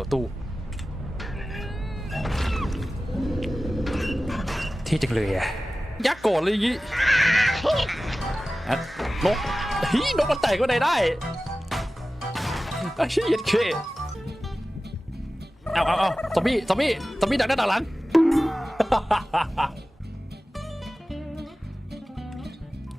ตัวตู้ ที่จังเลยอะยักษ์โกรธเลยอย่างงี้อะนกเฮ้ยนกมันแตกก็ได้ได้ไอ้เชี่ยเคเอาเอาเอาซอมบี้ซอมบี้ซอมบี้ดักหน้าดักหลัง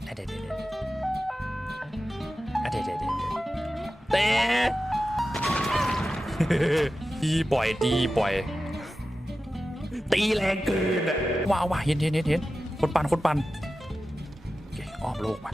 อะเดี๋ยวเดี๋ยวเดี๋ยวอะเดี๋ยวเดี๋ยวเดี๋ยวเตะ ดีปล่อยดีปล่อย ตีแรงเกินอะว้าวว้าเห็นเห็นเห็นเห็นคนปั่นคนปั่นโอเคอ้อมโลกมา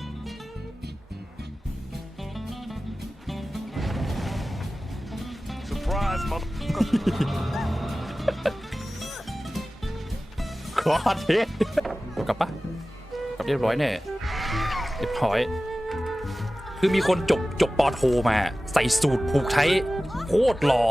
Surprise, mother. ขอเทสกลับปะกลับเรียบร้อยแน่เรียบร้อย คือมีคนจบจบปอโทมา ใส่สูตรผูกไทยโคตรหล่อ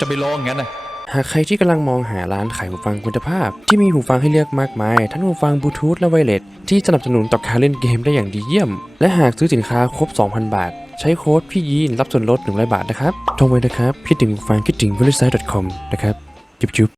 จะไปลองอย่างนั้นนะ หากใครที่กำลังมองหาร้านขายหูฟังคุณภาพ ที่มีหูฟังให้เลือกมากมาย ทั้งหูฟังบลูทูธและไวเลสที่สนับสนุนต่อการเล่นเกมได้อย่างดีเยี่ยม และหากซื้อสินค้าครบ 2,000 บาท ใช้โค้ดพี่ยีนรับส่วนลด100บาทนะครับทรไว้นะครับคิดถึงหูฟังคิดถึง v e r i s i t e c o m นะครับจุ๊บจุ๊บ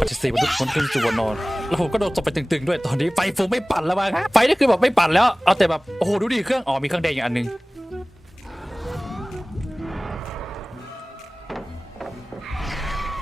ปฏิเสธมนุษย์คนขึ้นสู่วันอนแล้วผมก็โดนตบไปตึงๆด้วยตอนนี้ไฟฟูไม่ปั่นแล้วมั้งฮะไฟนี่คือแบบไม่ปั่นแล้วเอาแต่แบบโอ้โหดูดิเครื่องอ๋อมีเครื่องแดงอยู่อันหนึง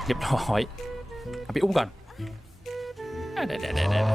เรียบร้อยเอาไปอุ้มก่อนเดี๋ยว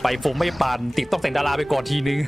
ไฟฟูไม่ปั่นติดต้องแต่งดาราไปก่อนทีนึง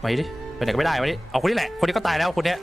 ไปดิไปไหนก็ไม่ได้มาดิเอาคนนี้แหละ คนนี้ก็ตายแล้วคนนี้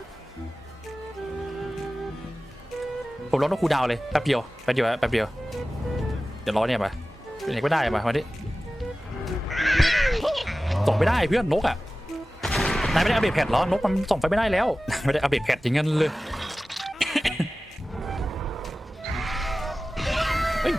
ผมรอต้องคูดาวเลยแป๊บเดียวแป๊บเดียวแป๊บเดียวเดี๋ยวรอเนี่ยมาเป็นก็ได้มามาดิส่งไม่ได้เพื่อนนกอะนายไม่ได้อัปเดตแพทหรอนกมันส่งไปไม่ได้แล้วไม่ได้อัปเดตแพทอย่างนั้นเลย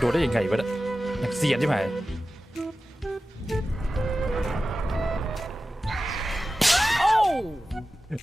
โดนได้ยังไงวะเนี่ยอยากเซียนใช่ไหม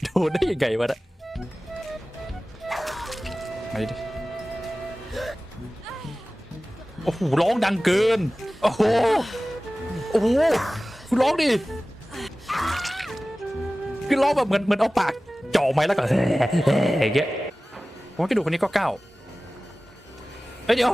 โดนได้ยังไงวะเนี่ยมาดิโอ้โหร้องดังเกิน โอ้โห โอ้โหคุณร้องดิคือร้องแบบเหมือนเหมือนเอาปากจ่อไม้แล้วก็อย่างเงี้ยผมว่ากระดูกคนนี้ก็เก้าเอ้ยเดี๋ยว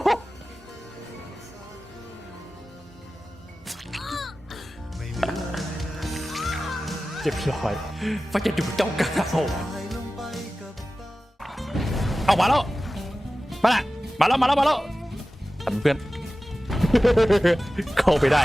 จ็บร้อยฟ้าจะดูเจ้าก้าเอามาแล้ว มาละมาแล้วมาแล้วมาแล้วทันเพื่อน เข้าไปได้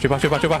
ช่วยป่ะช่วยป่ะช่วยป่ะ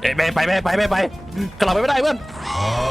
เอ้ยไปไปไปไปไปไปกลับไปไม่ได้เพื่อน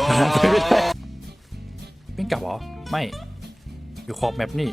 ไม่ได้วิ่งกลับเหรอ ไม่ อยู่ขอบแมปนี่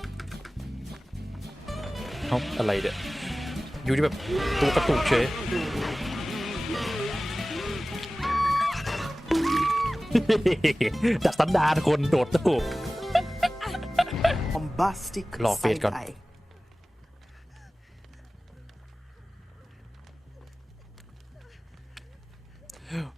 เขาอะไรเด้อ อยู่ที่แบบตัวกระตุกเฉยจากสันดานคนโดดตู้ bombastic Lọ phết con. side-eye.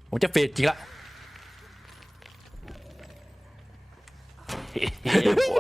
ผมจะเฟดจริงละ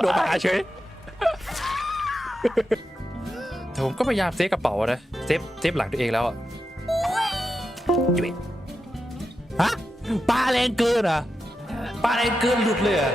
โดนมาหาเฉย แต่ผมก็พยายามเซฟกระเป๋านะเซฟเซฟหลังตัวเองแล้วอะจุ๊ยฮะปลาแรงเกินเหรอะปลาแรงเกินหลุดเลยเหรอะ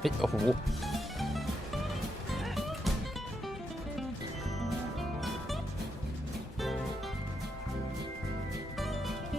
เฮ้ยโอ้โห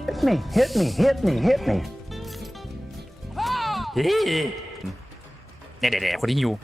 Hit me, hit me, hit me, hit me. เฮ้ยเนี่ยเดี๋ยวๆคนนี้อยู่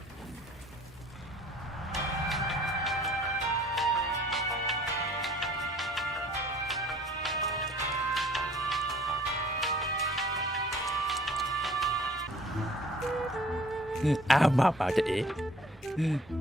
อ้าวมาเปล่าจะเอ๋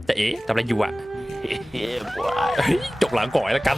จะเอ๋ทำอะไรอยู่อะเฮ้ยจบหลังก่อยแล้วกัน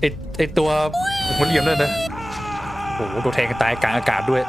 ไอไอตัวมันเหลี่ยมนั่นนะโอ้โหตัวแทงกันตายกลางอากาศด้วย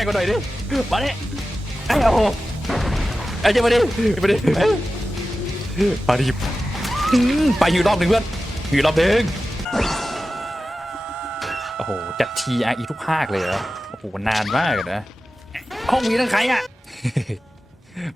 ก้กันหน่อยดิ มาดิไอ้โอ้โหไอ้เจ้ามาดิมาดิเอ้ยมาดิอืมไปอยู่รอบหนึ่งเพื่อนอยู่รอบหนึ่งโอ้โห จัดทีไอีทุกภาคเลยเหรอโอ้โห นานมากเลยนะ ห้องวีนั่นใครอะ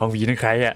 ห้องวีนั่นใครอะ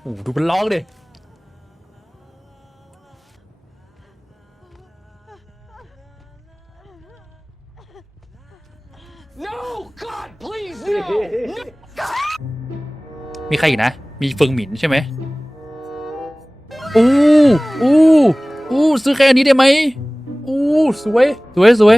โอ้โหดูมันร้องดิ มีใครอีกนะ มีเฟิงหมินใช่ไหมอู้อู้อู้ซื้อแค่อันนี้ได้ไหมอู้สวย สวยสวย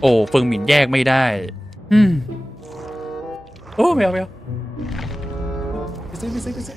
โอ้เฟิงหมินแยกไม่ได้ อืมโอ้ไม่เอาไม่เอาไปซื้อไปซื้อไปซื้อ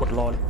กดรอเลย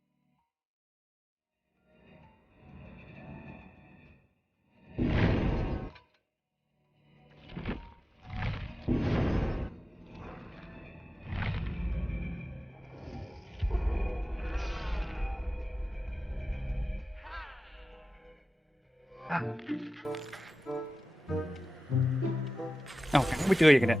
เอาแข็งไม่เจออีกเนี่ย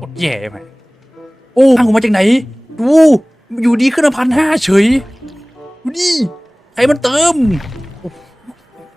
อดแย่ไหมโอ้ทางออกมาจากไหน ดู อยู่ดีขึ้นมาพันห้าเฉยดูดิใครมันเติมโอ้โห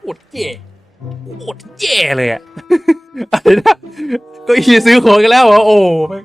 อดแย่อดแย่เลยอะอะไรนะก็อีซื้อของกันแล้วเหรอโอ้แม่ง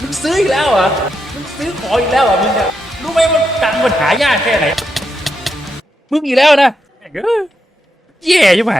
มึงซื้ออีกแล้วเหรอมึงซื้อของอีกแล้วเหรอมึงเนี่ยรู้ไหมมันตังค์มันหายากแค่ไหนมึงอีกแล้วนะแม่ง เอ้ยแย่ใช่ไหม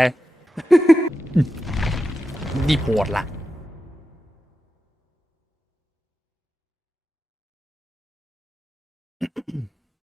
นี่โหดละ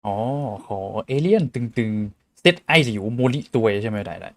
อ๋อ ขอเอเลี่ยนตึงๆ เซตไอสิวโมลิตัวใช่ไหมได้ได้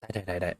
ได้ได้ได้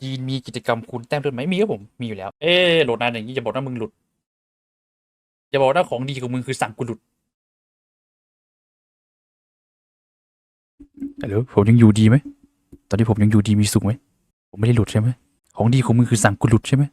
จีนมีกิจกรรมคุณแต้มเลือดไหมมีครับผม มีอยู่แล้ว เอ๊ะโหลดนานอย่างนี้จะบอกว่ามึงหลุด จะบอกว่าของดีของมึงคือสั่งกูหลุด ฮัลโหลผมยังอยู่ดีไหม ตอนนี้ผมยังอยู่ดีมีสุขไหม ผมไม่ได้หลุดใช่ไหม ของดีของมึงคือสั่งกูหลุดใช่ไหม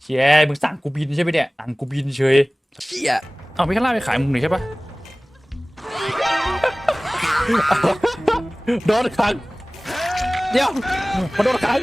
เชี่ยมึงสั่งกูบินใช่ไหมเนี่ย สั่งกูบินเฉยเชี่ยเอาไม่ข้างล่างไปขายมึงหน่อยใช่ปะโดนขังเดี๋ยวมาโดนขัง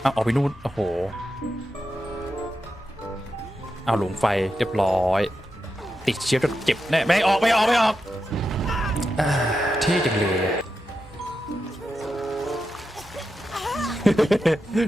เอาออกไปนู่น โอ้โห เอาหลงไฟเรียบร้อย ติดเชื้อจนเจ็บแน่ไม่ออกไม่ออกไม่ออกอ่าเท่จังเลย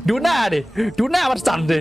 ดูหน้าดิ ดูหน้ามันสั่นดิ